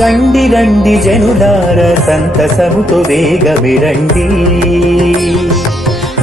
రండి రండి జనులార సంతసముతో వేగమిరండి.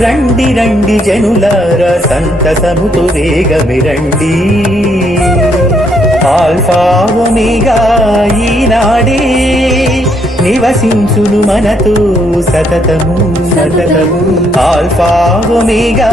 రండి రండి జనులార సంతసముతో వేగమిరండి. ఆల్ఫా ఒమేగా నివసించును మనతో సతతము సతతము. ఆల్ఫా ఒమేగా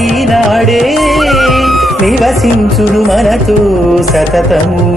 ఈనాడే నివసించును మనతో సతతము.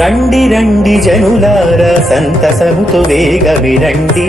రండి రండి జనులార సంతసముతో వేగమిరండి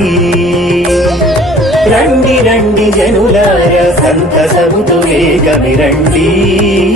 రండి. రండి జనులార సంతసముతో వేగమిరండి దనిసా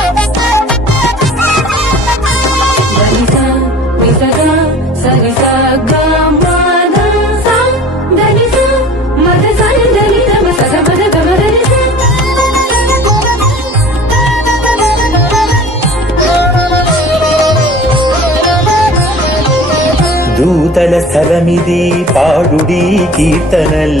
దూతల స్థలమిది పాడుడి కీర్తనల్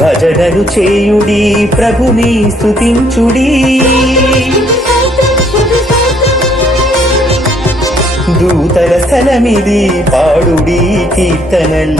భజనలు చేయుడి ప్రభుని స్తుతించుడి. దూతల స్థలమిది పాడుడి కీర్తనల్.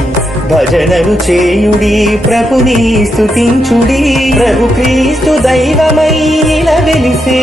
భజనలు చేయుడి ప్రభుని స్థుతించుడి ప్రభు క్రీస్తు దైవమై ఇలా వెలిసే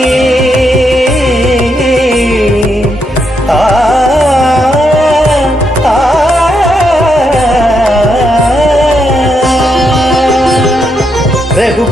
ప్రభు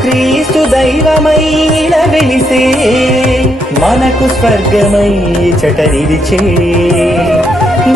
దైవమైన వెలిసే మనకు స్వర్గమై చట నిలిచే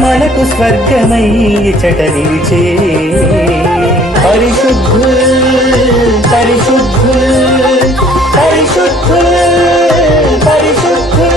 మనకు స్వర్గమై చట నిలిచే పరిశుద్ధు పరిశుద్ధు పరిశుద్ధు పరిశుద్ధు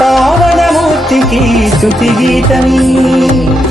పావనమూర్తికి స్తుతి గీతం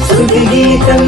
స్తుతి గీతం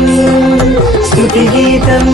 స్తుతి గీతం.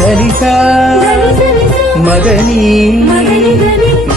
గలిస మదని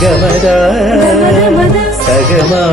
గమద సగమా